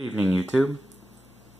Good evening YouTube.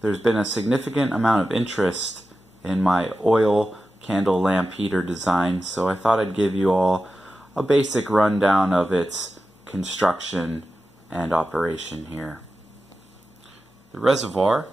There's been a significant amount of interest in my oil candle lamp heater design so I thought I'd give you all a basic rundown of its construction and operation here. The reservoir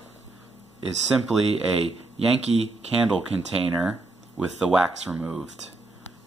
is simply a Yankee candle container with the wax removed.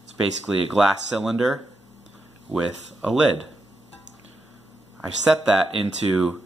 It's basically a glass cylinder with a lid. I set that into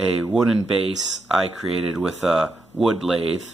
a wooden base I created with a wood lathe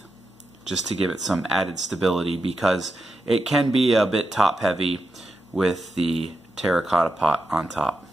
just to give it some added stability because it can be a bit top heavy with the terracotta pot on top.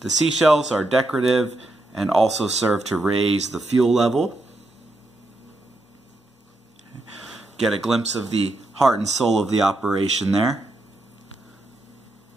The seashells are decorative and also serve to raise the fuel level. Get a glimpse of the heart and soul of the operation there.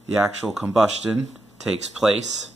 The actual combustion takes place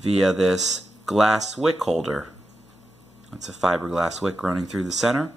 via this glass wick holder. It's a fiberglass wick running through the center.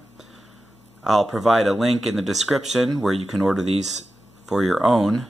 I'll provide a link in the description where you can order these for your own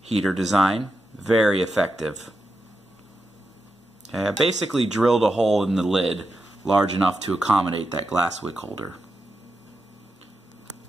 heater design. Very effective. Okay, I basically drilled a hole in the lid large enough to accommodate that glass wick holder.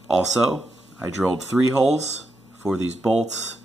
Also, I drilled three holes for these bolts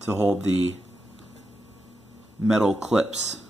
to hold the metal clips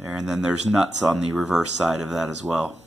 there, and then there's nuts on the reverse side of that as well.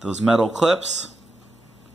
Those metal clips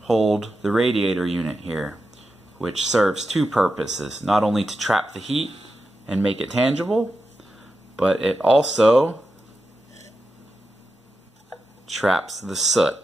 hold the radiator unit here, which serves two purposes. Not only to trap the heat and make it tangible, but it also traps the soot.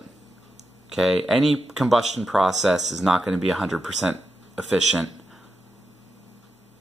Okay, any combustion process is not going to be 100% efficient.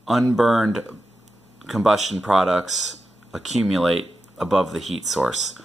Unburned combustion products accumulate above the heat source.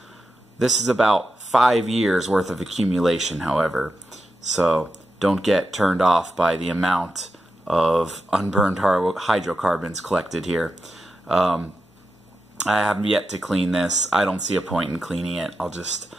This is about five years worth of accumulation, however, so don't get turned off by the amount of unburned hydrocarbons collected here. Um, I haven't yet to clean this. I don't see a point in cleaning it. I'll just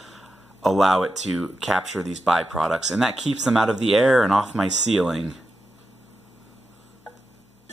allow it to capture these byproducts, and that keeps them out of the air and off my ceiling.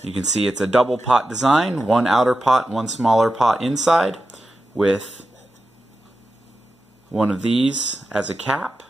You can see it's a double pot design, one outer pot, one smaller pot inside with one of these as a cap.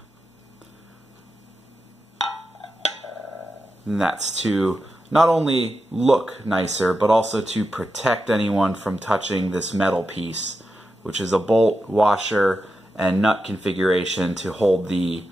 And that's to not only look nicer, but also to protect anyone from touching this metal piece, which is a bolt, washer, and nut configuration to hold the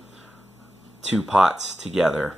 two pots together.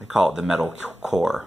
I call it the metal core.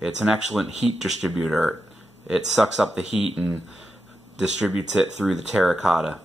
It's an excellent heat distributor. It sucks up the heat and distributes it through the terracotta.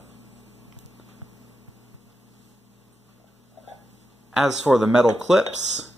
As for the metal clips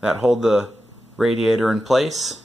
that hold the radiator in place,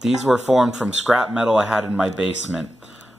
these were formed from scrap metal I had in my basement.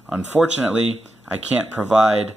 Unfortunately, I can't provide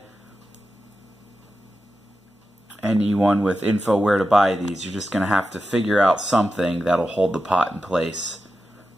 anyone with info where to buy these. You're just going to have to figure out something that'll hold the pot in place.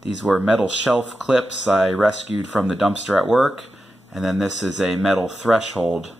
These were metal shelf clips I rescued from the dumpster at work. And then this is a metal threshold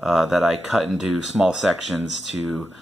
uh, that I cut into small sections to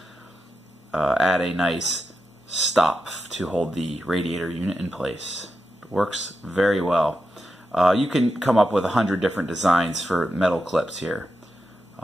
uh, add a nice stop to hold the radiator unit in place. It works very well. Uh, you can come up with a hundred different designs for metal clips here.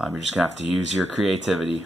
Um, you're just going to have to use your creativity.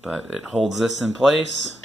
But it holds this in place.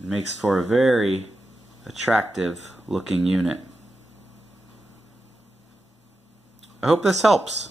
It makes for a very attractive looking unit. I hope this helps.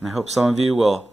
And I hope some of you will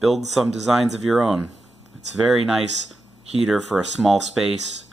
build some designs of your own. It's a very nice heater for a small space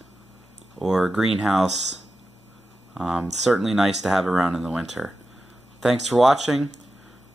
or greenhouse. Um, certainly nice to have around in the winter. Thanks for watching.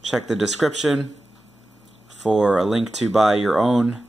Check the description for a link to buy your own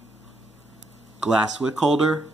glass wick holder.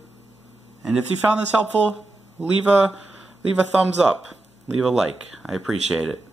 And if you found this helpful, leave a leave a thumbs up, leave a like. I appreciate it.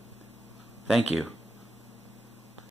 Thank you.